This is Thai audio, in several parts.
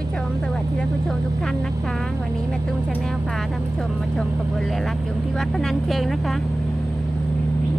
ผู้ชม สวัสดีท่านผู้ชมทุกท่านนะคะ วันนี้แม่ตุ้มชาแนลพาท่านผู้ชมมาชมขบวนเรือลักยุงที่วัดพนัญเชิงนะคะ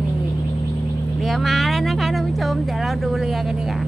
นี่เรือมาแล้วนะคะท่านผู้ชมเดี๋ยวเราดูเรือกันดีกว่า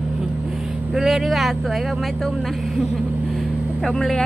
ดูเรือดีกว่าสวยกว่าแม่ตุ้มนะชมเรือ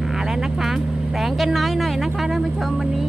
หาแล้วนะคะ แสงกันน้อยหน่อยนะคะท่านผู้ชมวันนี้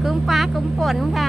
คลุ้มฟ้าคลุ้มฝนค่ะ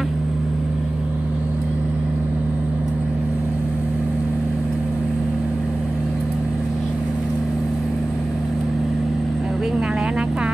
เรือ วิ่งมาแล้วนะคะ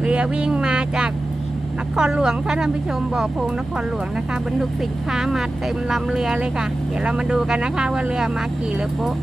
เรือวิ่งมาจากนครหลวงค่ะท่านผู้ชมบ่อพงนครหลวงนะคะ บรรทุกสินค้ามาเต็มลำเรือเลยค่ะ เดี๋ยวเรามาดูกันนะคะ ว่าเรือมากี่เรือโป๊ะ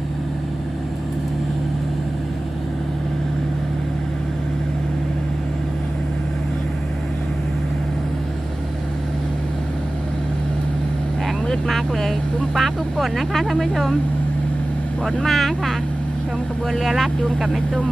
แสงมืดมากเลยคลุ้มฟ้าคลุ้มฝนนะคะท่านผู้ชมฝนมาค่ะ มขบวนเรือลากจูงกับแม่ตุ้ม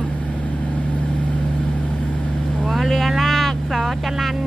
หัวเรือลากสอจรัน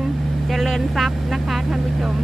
เจริญทรัพย์นะคะท่านผู้ชม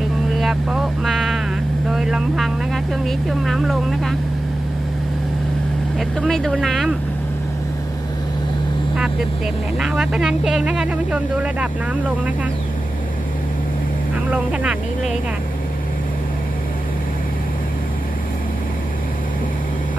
ดึงเรือโป๊ะมาโดยลำพังนะคะ ช่วงนี้ช่วงน้ำลงนะคะ เดี๋ยวตุ้มไม่ดูน้ำภาพเต็มๆเนี่ยหน้าวัดพนัญเชงนะคะท่านผู้ชมดูระดับน้ำลงนะคะ น้ำลงขนาดนี้เลยค่ะ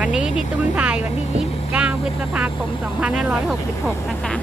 วันนี้ที่ตุ้มถ่ายวันที่ 29 พฤษภาคม 2566 นะคะ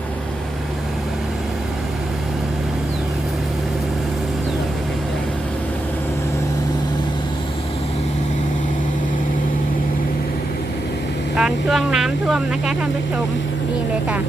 ตอนช่วงน้ำท่วมนะคะท่านผู้ชมนี่เลยค่ะ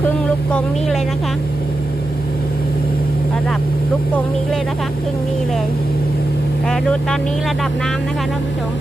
ครึ่งลูกกงนี่เลยนะคะ ระดับลูกกงนี้เลยนะคะ ครึ่งนี้เลย แต่ดูตอนนี้ระดับน้ำนะคะท่านผู้ชม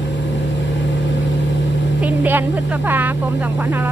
สิ้นเดือนพฤษภาคม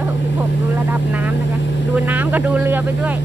2566 ดูระดับน้ำนะคะ ดูน้ำก็ดูเรือไปด้วย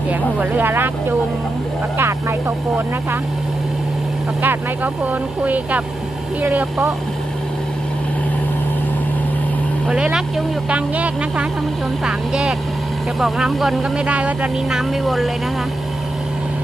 เสียงหัวเรือลากจูงประกาศไมโครโฟนนะคะ ประกาศไมโครโฟนคุยกับพี่เรือโป๊ะหัวเรือลากจูงอยู่กลางแยกนะคะท่านผู้ชมสามแยก จะบอกน้ำวนก็ไม่ได้ว่าตอนนี้น้ำไม่วนเลยนะคะ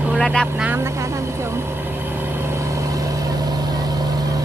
ดูระดับน้ำนะคะท่านผู้ชม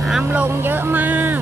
น้ำลงเยอะมาก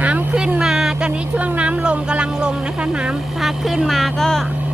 น้ำขึ้นมาตอนนี้ช่วงน้ำลงกำลังลงนะคะ น้ำถ้าขึ้นมาก็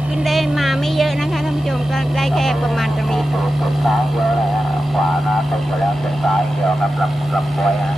ขึ้นได้มาไม่เยอะนะคะท่านผู้ชมก็ได้แค่ประมาณตรงนี้เส้นซ้ายเดียวเลยฮะขวานะตรงไปแล้วเส้นซ้ายเดียวครับลำลำบวยฮะ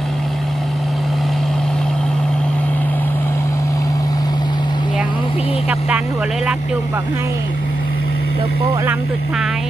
เสียงพี่กับดันหัวเลยลักจูงบอกให้โลโก้ลำสุดท้าย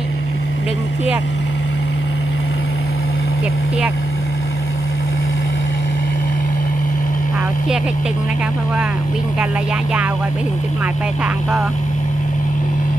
ดึงเชือก เก็บเชือกเท้าเชือกให้ตึงนะคะ เพราะว่าวิ่งกันระยะยาวก่อนไปถึงจุดหมายปลายทางก็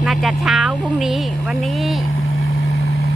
น่าจะเช้าพรุ่งนี้ วันนี้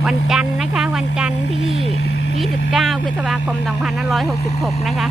วันจันทร์นะคะ วันจันทร์ที่ 29 พฤษภาคม 2566 นะคะ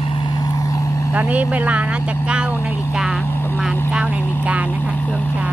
ตอนนี้เวลาน่าจะ 9 นาฬิกาประมาณ 9 นาฬิกานะคะ ช่วงเช้า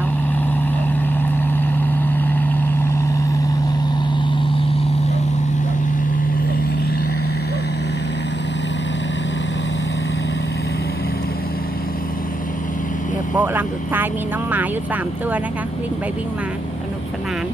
เรือโป๊ะลำสุดท้ายมีน้องหมาอยู่สามตัวนะคะ วิ่งไปวิ่งมาสนุกสนาน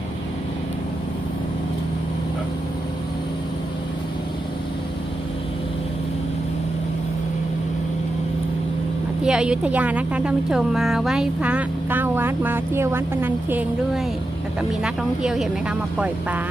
มาเที่ยวอยุธยานะคะท่านผู้ชมมาไหว้พระเก้าวัดมาเที่ยววัดปนัญเชงด้วย แล้วก็มีนักท่องเที่ยวเห็นไหมคะ มาปล่อยปลา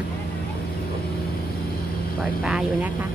ปล่อยปลาอยู่นะคะ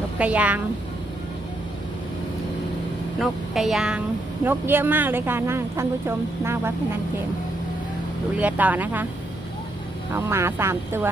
นกกระยาง นกกระยาง นกเยอะมากเลยค่ะน้าท่านผู้ชมหน้าวัดพนัญเชงดูเรือต่อนะคะ เอาหมาสามตัว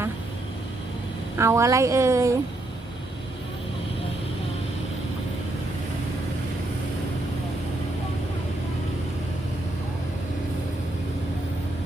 เอาอะไรเอ่ย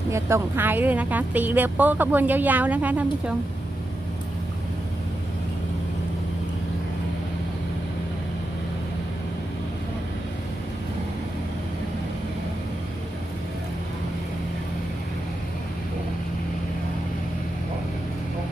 เรือตรงท้ายด้วยนะคะ ตีเรือโป๊ะขบวนยาวๆนะคะท่านผู้ชม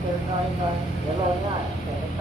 ดินลอยลอยเดี๋ยวลอยง่ายแต่ไม่ไป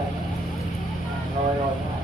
ลอยลอยง่าย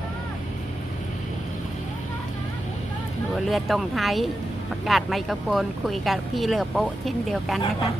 หัวเรือตรงไทยประกาศไมโครโฟนคุยกับพี่เรือโป๊ะเช่นเดียวกันนะคะ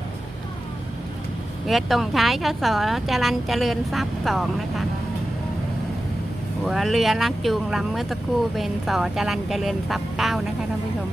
เรือตรงท้ายข้สอจรันเจริญทรัพย์สองนะคะ หัวเรือลากจูงลำเมื่อสักครู่เป็นสอจรันเจริญทรัพย์เก้านะคะท่านผู้ชม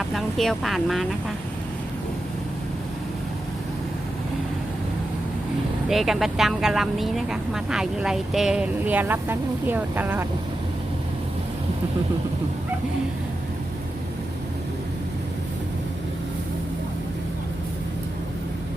รับนักท่องเที่ยวผ่านมานะคะ เจอกันประจำกับลำนี้นะคะ มาถ่ายอยู่ไรเจเรือรับนักท่องเที่ยวตลอด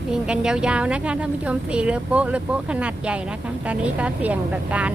วิ่งกันยาวๆนะคะท่านผู้ชมสี่เรือโป๊ะเรือโป๊ะขนาดใหญ่นะคะ ตอนนี้ก็เสี่ยงต่อการ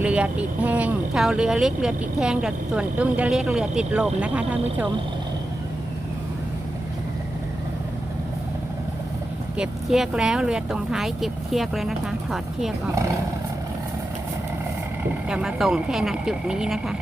เรือติดแห้ง ชาวเรือเรียกเรือติดแห้งแต่ส่วนตุ้มจะเรียกเรือติดลมนะคะท่านผู้ชม เก็บเชือกแล้วเรือตรงท้ายเก็บเชือกเลยนะคะ ถอดเชือกออกเลยจะมาส่งแค่ณจุดนี้นะคะ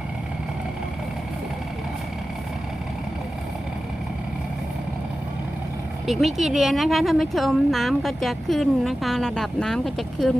อีกไม่กี่เดือนนะคะท่านผู้ชมน้ำก็จะขึ้นนะคะ ระดับน้ำก็จะขึ้น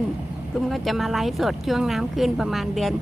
ตุ้มก็จะมาไลฟ์สดช่วงน้ำขึ้นประมาณเดือน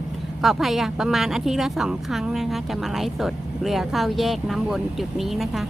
ขออภัยค่ะประมาณอาทิตย์ละสองครั้งนะคะ จะมาไลฟ์สดเรือเข้าแยกน้ำวนจุดนี้นะคะ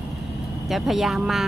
จะพยายามมา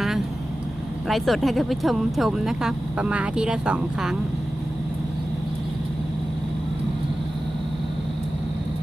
ไลฟ์สดให้ท่านผู้ชมชมนะคะ ประมาณอาทิตย์ละสองครั้ง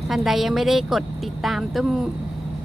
ท่านใดยังไม่ได้กดติดตามตุ้ม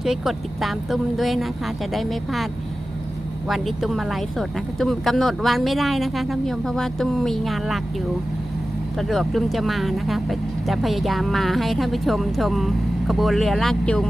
ช่วยกดติดตามตุ้มด้วยนะคะ จะได้ไม่พลาดวันที่ตุ้มมาไลฟ์สดนะคะตุ้มกำหนดวันไม่ได้นะคะท่านผู้ชมเพราะว่าตุ้มมีงานหลักอยู่ สะดวกตุ้มจะมานะคะ จะพยายามมาให้ท่านผู้ชมชมขบวนเรือลากจูง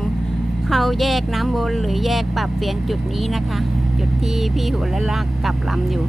เข้าแยกน้ำวนหรือแยกปรับเปลี่ยนจุดนี้นะคะ จุดที่พี่หัวและลากกลับลำอยู่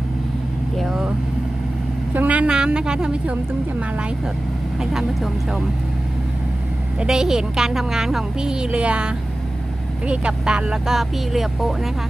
เดี๋ยวช่วงหน้าน้ำนะคะท่านผู้ชมตุ้มจะมาไลฟ์สดให้ท่านผู้ชมชม จะได้เห็นการทำงานของพี่เรือพี่กัปตันแล้วก็พี่เรือโป๊ะนะคะ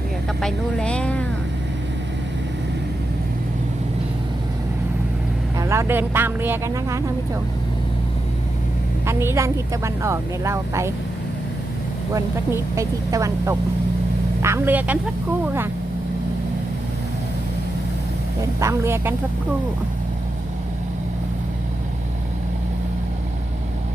เรือก็ไปนู่นแล้ว เราเดินตามเรือกันนะคะท่านผู้ชม อันนี้ด้านทิศตะวันออกเดี๋ยวเราไป วนสักนิดไปทิศตะวันตก ตามเรือกันสักครู่ค่ะ เดินตามเรือกันสักครู่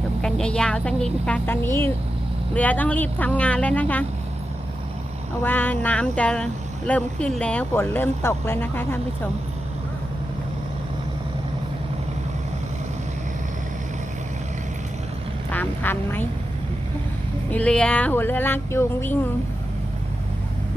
ชมกันยาวๆสักนิดค่ะ ตอนนี้เรือต้องรีบทำงานแล้วนะคะ เพราะว่าน้ำจะเริ่มขึ้นแล้วฝนเริ่มตกแล้วนะคะท่านผู้ชมามพันไหม มีเรือ หัวเรือลากจูงวิ่ง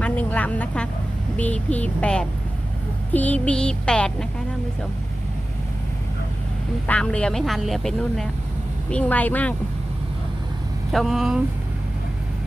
มาหนึ่งลำนะคะ bp แปด tb แปดนะคะท่านผู้ชม ตามเรือไม่ทันเรือไปนู่นแล้ว วิ่งไวมาก ชม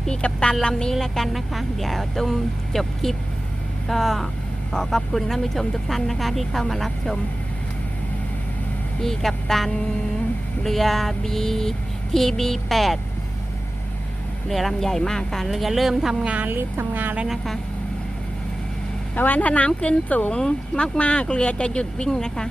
พี่กัปตันลำนี้แล้วกันนะคะ เดี๋ยวตุ้มจบคลิป ก็ขอขอบคุณท่านผู้ชมทุกท่านนะคะ ที่เข้ามารับชม พี่กัปตันเรือ B PB8 เรือลำใหญ่มากค่ะ เรือเริ่มทำงานรีบทำงานแล้วนะคะแต่ว่าถ้าน้ำขึ้นสูงมาก ๆ เรือจะหยุดวิ่งนะคะ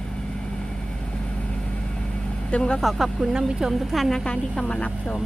ตึมก็ขอขอบคุณท่านผู้ชมทุกท่านนะคะที่เข้ามารับชม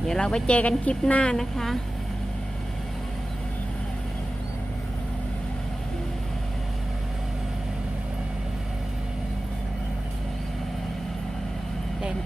เดี๋ยวเราไปเจอกันคลิปหน้านะคะ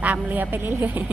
ตามเรือไปเรื่อยๆ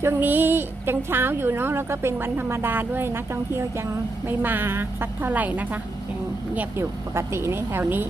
ช่วงนี้ยังเช้าอยู่เนาะแล้วก็เป็นวันธรรมดาด้วยนักท่องเที่ยวยังไม่มาสักเท่าไหร่นะคะ ยังเงียบอยู่ปกติในแถวนี้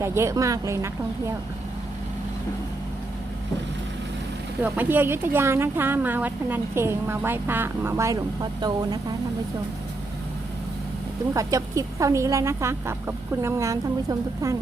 จะเยอะมากเลยนักท่องเที่ยวสะดวกมาเที่ยวยุทธยานะคะ มาวัดพนัญเชิงมาไหว้พระมาไหว้หลวงพ่อโตนะคะท่านผู้ชมจุ้มขอจบคลิปเท่านี้แล้วนะคะกับขอบคุณงามๆท่านผู้ชมทุกท่าน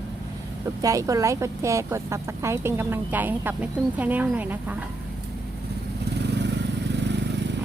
ถูกใจกดไลค์กดแชร์กด subscribe เป็นกำลังใจให้กับแม่ตุ้มชาแนลหน่อยนะคะ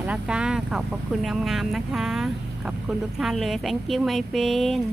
แล้วก็ขอบพระคุณงามๆนะคะ ขอบคุณทุกท่านเลย thank you my friend